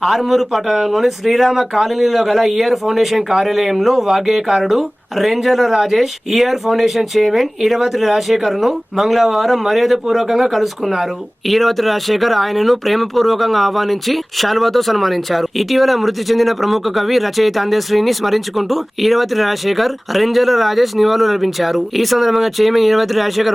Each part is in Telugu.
ఆర్మూరు పట్టణంలోని శ్రీరామ కాలనీలో గల ఇయర్ ఫౌండేషన్ కార్యాలయంలో వాగ్గేయకారుడు రేంజర్ల Rajesh year foundation chairman Eeravathi రాజశేఖర్ను మంగళవారం మర్యాదపూర్వకంగా కలుసుకున్నారు. ఈరవతి రాజశేఖర్ ఆయనను ప్రేమపూర్వకంగా ఆహ్వానించి శాల్వతో సన్మానించారు. ఇటీవల మృతి చెందిన ప్రముఖ కవి రచయిత అందశ్రీని స్మరించుకుంటూ ఈరవతి రాజశేఖర్ రేంజర్ల రాజేష్ నివాళులు అర్పించారు. ఈ సందర్భంగా చైర్మన్ ఈరవతి రాజశేఖర్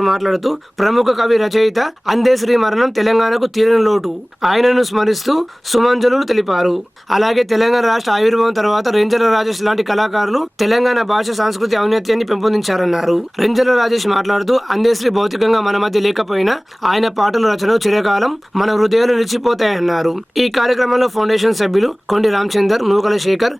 మాట్లాడుతూ ప్రముఖ కవి రచయిత అందేశ్రీ మరణం తెలంగాణకు తీరని లోటు. ఆయనను స్మరిస్తూ సుమంజలు తెలిపారు. అలాగే తెలంగాణ రాష్ట్ర ఆవిర్భావం తర్వాత రేంజర్ల రాజేష్ లాంటి కళాకారులు తెలంగాణ భాష సంస్కృతి ఔన్నత్యాన్ని పెంపొందించారన్నారు. రేంజర్ల రాజేష్ మాట్లాడుతూ అందేశ్రీ భౌతికంగా మన మధ్య లేకపోయినా ఆయన పాటల రచనలు చిరకాలం మన హృదయాలు నిలిచిపోతాయన్నారు. ఈ కార్యక్రమంలో ఫౌండేషన్ సభ్యులు Kondi Ramachander Nookala Shekar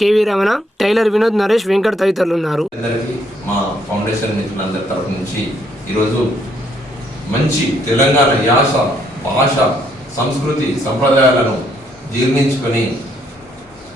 K V Ramana tailor Vinod Naresh Venkat తదితరులు ఉన్నారు. మా ఫౌండేషన్ మిత్రులందరి నుంచి ఈరోజు మంచి తెలంగాణ యాస భాష సంస్కృతి సంప్రదాయాలను జీర్ణించుకొని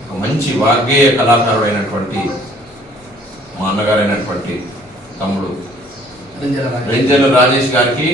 ఒక మంచి వాగ్గేయ కళాకారుడు అయినటువంటి మా అన్నగారైనటువంటి తమ్ముడు రంజల రాజు. రేంజర్ల రాజేష్ గారికి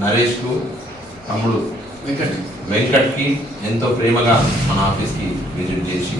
నరేష్కు తమ్ముడు వెంకట్ వెంకట్కి ఎంతో ప్రేమగా మన ఆఫీస్కి విజిట్ చేసి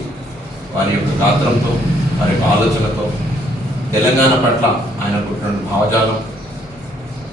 వారి యొక్క గాత్రంతో వారి యొక్క ఆలోచనతో తెలంగాణ పట్ల ఆయనకున్నటువంటి భావజాలం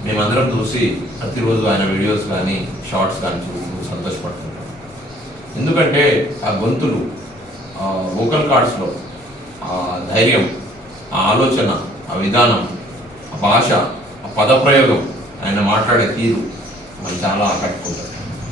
మేమందరం చూసి ప్రతిరోజు ఆయన వీడియోస్ కానీ షార్ట్స్ కానీ చూస్తూ సంతోషపడుతుంటాం ఎందుకంటే ఆ గొంతులు వోకల్ కార్డ్స్లో ఆ ధైర్యం ఆ ఆలోచన ఆ విధానం ఆ భాష ఆ పదప్రయోగం ఆయన మాట్లాడే తీరు మనం చాలా ఆకట్టుకుంటాం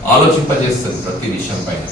ఆలోచింపజేస్తుంది ప్రతి విషయం పైన.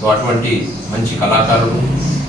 సో అటువంటి మంచి కళాకారుడు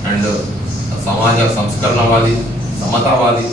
అండ్ సమాజ సంస్కరణవాది సమతావాది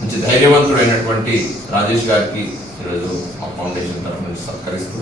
మంచి ధైర్యవంతుడైనటువంటి రాజేష్ గారికి ఈరోజు మా ఫౌండేషన్ తరఫున సత్కరిస్తూ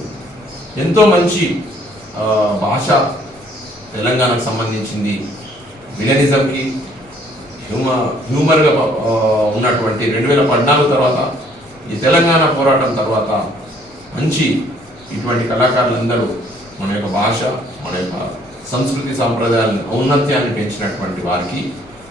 ఎంతో మంచి భాష తెలంగాణకు సంబంధించింది విలనిజంకి హ్యూమర్ హ్యూమర్గా ఉన్నటువంటి రెండు వేల పద్నాలుగు తర్వాత ఈ తెలంగాణ పోరాటం తర్వాత మంచి ఇటువంటి కళాకారులందరూ మన యొక్క భాష మన యొక్క సంస్కృతి సాంప్రదాయాలను ఔన్నత్యాన్ని పెంచినటువంటి వారికి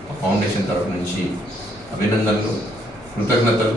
ఆ ఫౌండేషన్ తరఫు నుంచి అభినందనలు కృతజ్ఞతలు.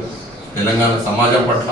తెలంగాణ సమాజం పట్ల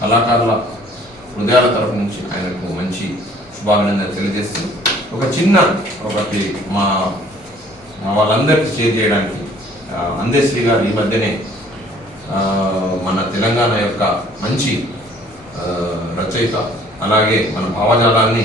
కళాకారుల హృదయాల తరఫు నుంచి ఆయనకు మంచి శుభాభినందనలు తెలియజేస్తూ ఒక చిన్న ఒకటి మా వాళ్ళందరికీ షేర్ చేయడానికి ఆ, అందేశ్రీ గారు ఈ మధ్యనే మన తెలంగాణ యొక్క మంచి రచయిత అలాగే మన భావజాలాన్ని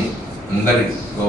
అందరితో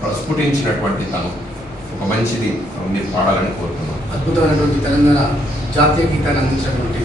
ప్రస్ఫుటించినటువంటి తను. ఒక మంచిది మీరు పాడాలని కోరుతున్నాను అద్భుతమైనటువంటి తెలంగాణ జాతీయ గీతాన్ని అందించినటువంటి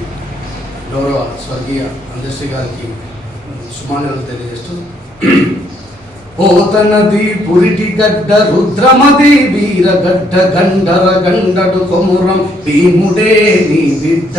గౌరవ స్వర్గీయ అందశ్రీ గారికి సుమానులు తెలియజేస్తూ పోతనది పురిటిగడ్డ రుద్రమది వీరగడ్డ గండర గండడు కొమురం భీముడే నీ బిడ్డ.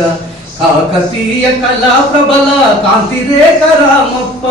కాకతీయ కళా ప్రబల కాంతిరేఖ రామప్ప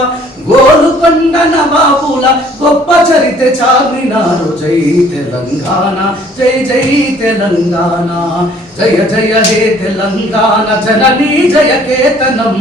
గోలుకొండ నవాబుల గొప్ప చరిత చార్మినారు. జై తెలంగాణ జై జై తెలంగాణ జయ జయ హే తెలంగాణ జననీ జయ కేతనం.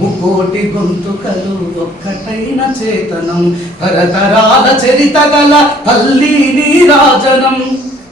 ముకోటి గొంతుకలు ఒక్కటైన చేతనం. తరతరాల చరిత గల తల్లి నీరాజనం.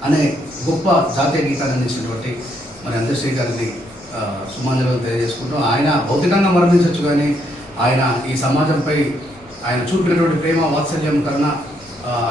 అనే గొప్ప జాతీయ గీతాన్ని అందించినటువంటి మరి అందశ్రీ గారిని ఆ, సుమాంజలు తెలియజేసుకుంటూ ఆయన భౌతికంగా మరణించవచ్చు కానీ ఆయన ఈ సమాజంపై ఆయన చూపినటువంటి ప్రేమ వాత్సల్యం కన్నా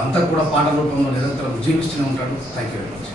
అంతా కూడా పాట రూపంలో నిరంతరం జీవిస్తూనే ఉంటాడు. థ్యాంక్ యూ వెరీ మచ్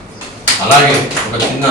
అలాగే ఒక చిన్న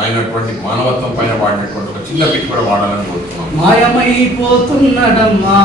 అయినటువంటి మానవత్వం పైన వాడినటువంటి ఒక చిన్న బిట్ కూడా వాడాలని కోరుతున్నాం. మాయమైపోతున్నడమ్మా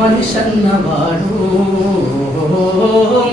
మనిషన్నవాడు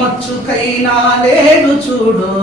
మచ్చుకైనా లేడు చూడో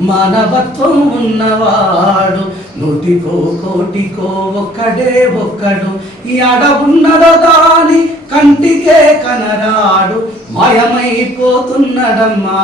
మానవత్వం ఉన్నవాడు. నూటికో కోటికో ఒక్కడే ఒక్కడు. ఈ అడవున్నదో దాని కంటికే కనరాడు. మాయమైపోతున్నడమ్మా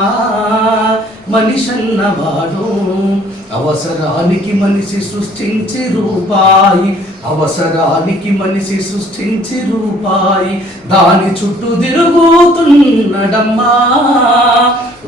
మనిషన్నవాడు అవసరానికి మనిషి సృష్టించి రూపాయి. అవసరానికి మనిషి సృష్టించి రూపాయి. దాని చుట్టూ తిరుగుతున్నడమ్మా.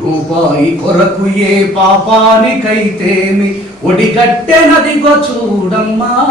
రూపాయి కొరకు ఏ పాపానికైతేమి? ఒడిగట్టెనదిగో చూడమ్మా.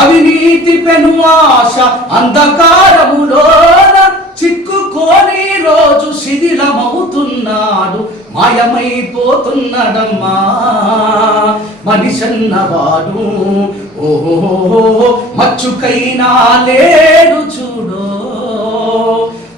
అవినీతి పెను ఆశ అంధకారములో చిక్కుకోని రోజు శిథిలమవుతున్నాడు మాయమైపోతున్నాడమ్మా మనిషన్నవాడు ఓహో మచ్చుకైనా లేడు చూడో.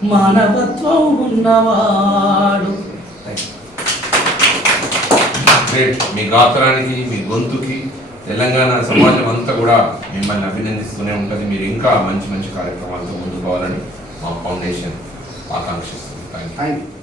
మానవత్వం ఉన్నవాడు. మీ గాత్రానికి మీ గొంతుకి తెలంగాణ సమాజం అంతా కూడా మిమ్మల్ని అభినందిస్తూనే ఉంటుంది. మీరు ఇంకా మంచి మంచి కార్యక్రమాలతో ముందుకు పోవాలని మా ఫౌండేషన్ ఆకాంక్షిస్తుంది థ్యాంక్ యూ థ్యాంక్ యూ